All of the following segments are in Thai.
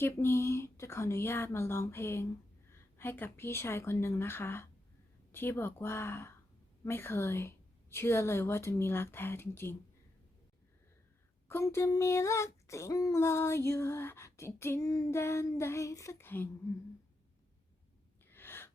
คลิปนี้จะขออนุญาตมาร้องเพลง ให้กับพี่ชายคนหนึ่งนะคะ ที่บอกว่าไม่เคย เชื่อเลยว่าจะมีรักแท้จริง ๆ คงจะมีรักจริงรออยู่ที่ดินแดนใดสักแห่ง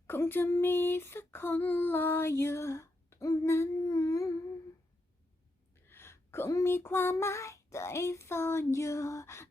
คงจะมีสักคนรออยู่ตรงนั้น คงมีความหมายใจซ่อนอยู่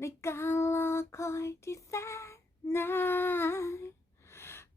ในการรอคอยที่แสนนาน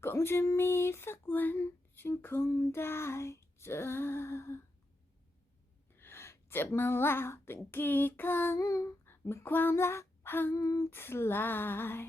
คง จะมีสักวัน ฉันคงได้เจอ เจ็บมาแล้วตั้งกี่ครั้ง เมื่อความรักพังทลาย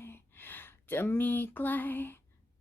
จะมีใคร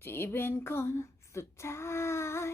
ที่เป็นคนสุดท้าย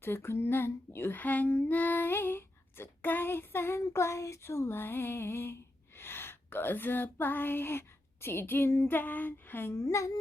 เธอคนนั้นอยู่แห่งไหน จะไกลแสนไกลเท่าไหรก็จะไปที่ดินแดนแห่งนั้น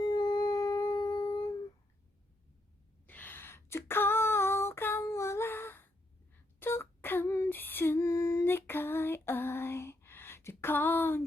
จะขอคำว่ารักทุกคำที่ฉันได้เคยเอ่ยจะขอ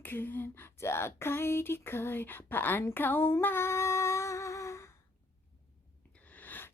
คืนจากใครที่เคยผ่านเข้ามา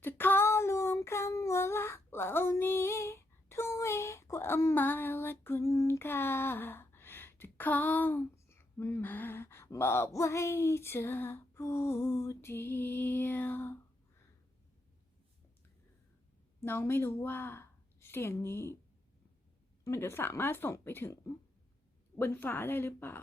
จะขอรวมคำว่ารักเหล่านี้ทวีความหมายและคุณค่า จะขอมันมามอบไว้เธอผู้เดียว น้องไม่รู้ว่าเสียงนี้ มันจะสามารถส่งไปถึง บนฟ้าได้หรือเปล่า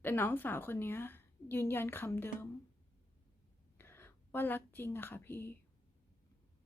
แต่น้องสาวคนนี้ยยืนยันคำเดิม ว่ารักจริงอะค่ะพี่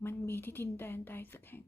มันมีที่ดินแดนใดสักแห่ง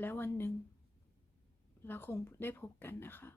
แล้ววันหนึ่งเราคงได้พบกันนะคะ